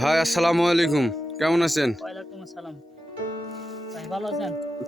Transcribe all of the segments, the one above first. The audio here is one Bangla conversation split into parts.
ভাই আসসালামু আলাইকুম। কেমন আছেন?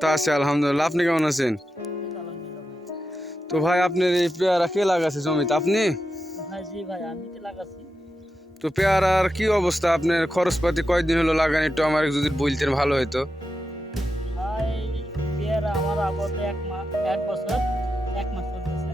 তা আছে আলহামদুলিল্লাহ। আপনি কেমন আছেন? তো ভাই। আপনার এই পেয়ারা কে লাগাছে জমিতে? আপনি? তো পেয়ারার কি অবস্থা? আপনার খরচপাতি কয়দিন হলো লাগান? একটু আমার যদি বলতেন ভালো হতো আমার আপাতত এক মাস এক বছর এক মাস চলতেছে।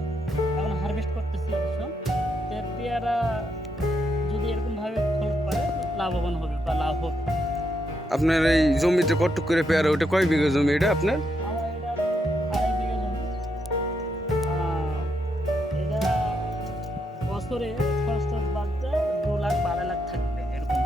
এখন হারভেস্ট করতেছি পেয়ারা লাভবান হবে বা লাভ হবে। আপনার এই জমিতে কটুক করে পেয়ারা? ওটা কয় বিঘা জমি এটা আপনার? আমার এটা আড়াই বিঘা জমি। আহ, এটা বছরে খরচ বাদ দেয় দু লাখ বারো লাখ থাকবে এরকম।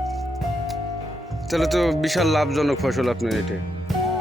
তাহলে তো বিশাল লাভজনক ফসল আপনার এটা। হ্যাঁ,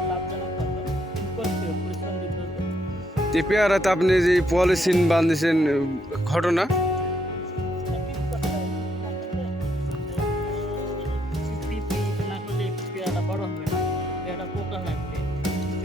পেয়ারাতে আপনি যে পলিসিন বাঁধেছেন ঘটনা?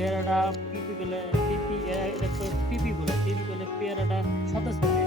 পেয়ারাটা পিপি পিপি পিপি বলে পিপি বলে পেয়ারাটা সতেজ হবে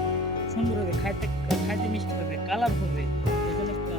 সুন্দর হবে খাইতে খাইতে মিষ্টি হবে কালার হবে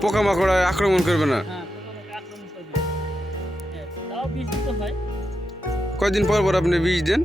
পোকামাকড় আক্রমণ করবে না? হ্যাঁ আক্রমণ করবে। তাও বীজ দিতে হয়। কয়দিন পর পর আপনি বীজ দেন।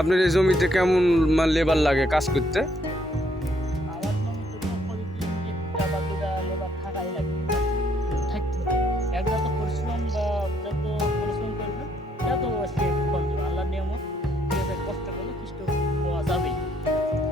আপনার এই জমিতে কেমন লেবার লাগে কাজ করতে?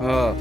হ্যাঁ।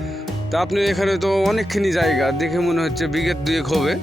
তা আপনি এখানে তো অনেকখানি জায়গা, দেখে মনে হচ্ছে বিঘের দুয়েক হবে।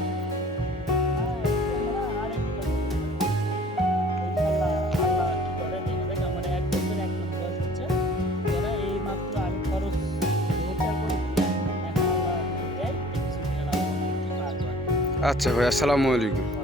আচ্ছা ভাই, আসসালামু আলাইকুম।